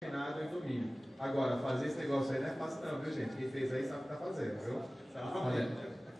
treinado em domínio. Agora, fazer esse negócio aí não é fácil não, viu gente? Quem fez aí sabe o que está fazendo, viu? Olha,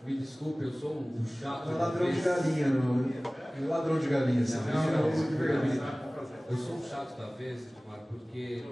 me desculpe, eu sou um chato. Não é ladrão de galinha, não. Não é ladrão de galinha, assim. Não, não, não. Eu sou um chato da vez, Edmar, porque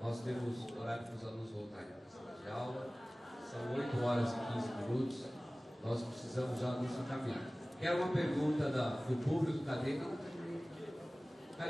nós temos horário para os alunos voltarem para a sala de aula, são 8 horas e 15 minutos, nós precisamos já nos encaminhar. Quero uma pergunta da, do público, cadê? Cadê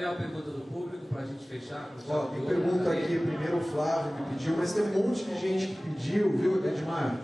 a pergunta do público para a gente fechar? Ó, tem pergunta aqui, primeiro o Flávio me pediu, mas tem um monte de gente que pediu, viu, Edmar?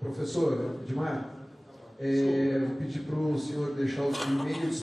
Professor, Edmar, é, vou pedir para o senhor deixar os e-mails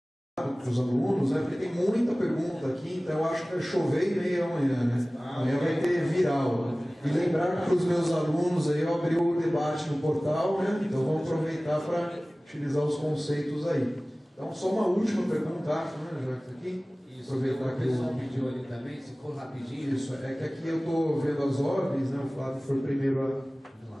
para os alunos, né? Porque tem muita pergunta aqui, então eu acho que vai chover e-mail amanhã, né? Amanhã vai ter viral. E lembrar para os meus alunos aí, eu abri o debate no portal, né? Então vamos aproveitar para utilizar os conceitos aí. Então, só uma última pergunta, acho, né, já que aqui. Isso, aproveitar que o pessoal pediu ali também, se for rapidinho. Isso, é que aqui eu estou vendo as ordens, né? O Flávio foi o primeiro a. Vamos lá.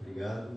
Obrigado.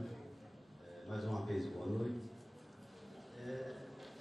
É, mais uma vez, boa noite. É,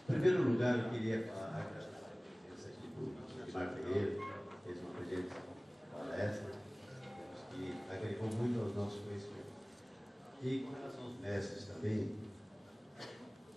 em primeiro lugar, eu queria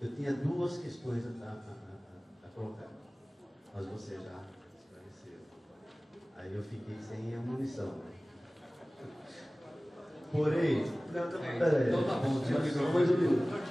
eu tinha duas questões a, a, a, a colocar, mas você já esclareceu. Aí eu fiquei sem a munição. Porém, não, não, É, peraí. então tá bom, tira o Mas só microfone. mais um minuto.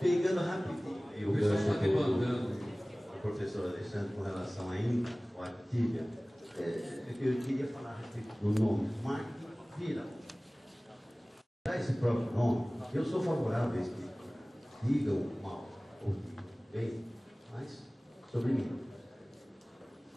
Pegando rapidinho. O pessoal gancho está do- demandando. do professor Alexandre com relação à INCA, ou à Activia, é, eu queria falar a respeito do nome, marketing viral. Dá esse próprio nome, eu sou favorável a que digam mal ou digam bem, mas sobre mim.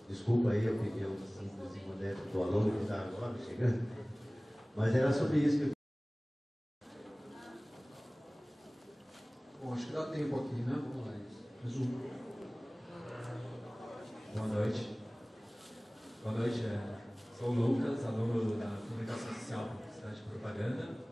Desculpa aí a opinião simples e modesta do aluno que está agora chegando, mas era sobre isso que eu Bom, acho que dá tempo aqui, né? Vamos lá, um. Boa noite. Boa noite, é, sou o Lucas, aluno da Comunicação Social, Publicidade e Propaganda.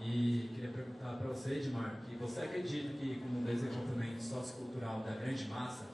E queria perguntar para você, Edmar, que você acredita que com o desenvolvimento sociocultural da grande massa,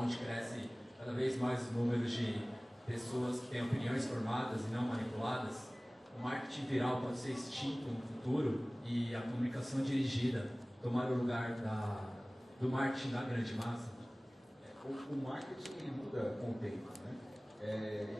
onde cresce cada vez mais os números de pessoas que têm opiniões formadas e não manipuladas, o marketing viral pode ser extinto no futuro e a comunicação dirigida tomar o lugar da, do marketing da grande massa? O, o marketing muda com o tempo, né? É,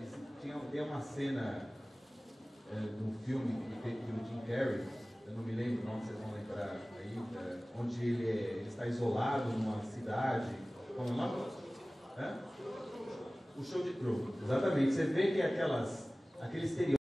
tem uma cena é, do filme que teve o Jim Carrey, eu não me lembro o nome, vocês vão lembrar aí, é, onde ele, é- ele está isolado numa cidade, como é o nome? O show de Truman, exatamente. Você vê que aquelas, aquele estereótipo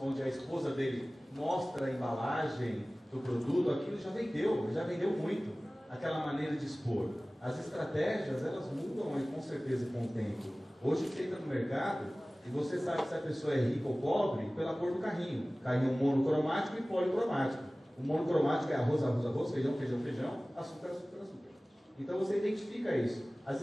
onde a esposa dele mostra a embalagem do produto, aquilo já vendeu, já vendeu muito, aquela maneira de expor. As estratégias, elas mudam aí, com certeza com o tempo. Hoje entra no mercado e você sabe se a pessoa é rica ou pobre pela cor do carrinho. Carrinho monocromático e policromático. O monocromático é arroz, arroz, arroz, feijão, feijão, feijão, açúcar, açúcar, açúcar. Então você identifica isso. As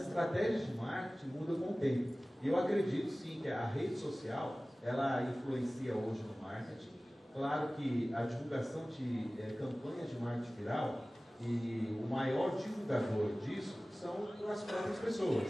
estratégias de marketing mudam com o tempo. E eu acredito sim que a rede social ela influencia hoje no marketing. Claro que a divulgação de eh, campanhas de marketing viral e o maior divulgador disso são as próprias pessoas.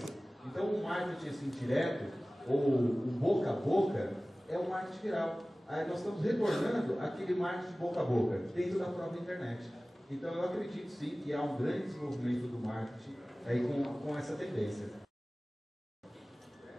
Então o marketing assim direto ou o boca a boca é o marketing viral. Aí nós estamos retornando aquele marketing boca a boca dentro da própria internet. Então eu acredito sim que há um grande desenvolvimento do marketing aí com, com essa tendência.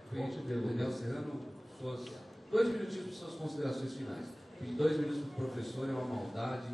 Frente do Daniel Serrano, suas, dois minutinhos para suas considerações finais. Pedir dois minutos para o professor é uma maldade.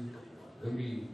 Eu me.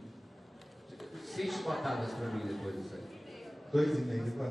Seis batadas para mim depois disso aí. Dois e meio, vai.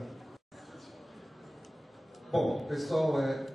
Pessoal, é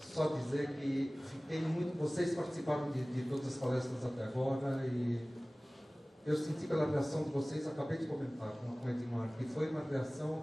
só dizer que fiquei muito. Vocês participaram de, de todas as palestras até agora e eu senti pela reação de vocês, acabei de comentar com, com o Edmar, que foi uma reação.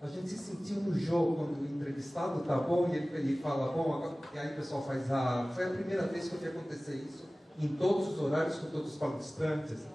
A gente se sentiu no jogo quando o entrevistado tá bom e ele, ele fala bom, agora, e aí o pessoal faz a. Foi a primeira vez que eu vi acontecer isso em todos os horários com todos os palestrantes,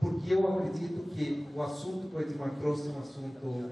porque eu acredito que o assunto que o Edmar trouxe é um assunto